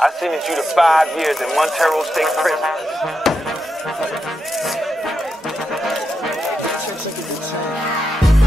I sentenced you to five years in Montero State Prison.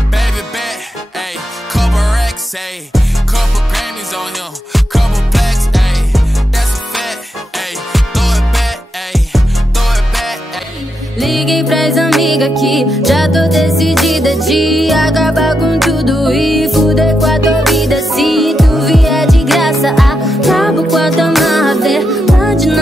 Baby bet, ayy, couple racks, ayy, couple Grammys on him, couple blacks, ayy, that's a fact, ayy, throw it back, ayy, throw it back, ayy. Liguei pras amigas que já tô decidida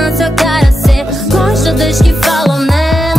на ця караси Кожна дички фалоне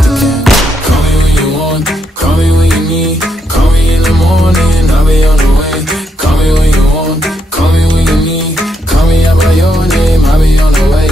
Call me when you want, call me when you need Call me in the morning, I'll be on the way. Call me when you want, call me when you need Call me out by your name, I'll be on the way.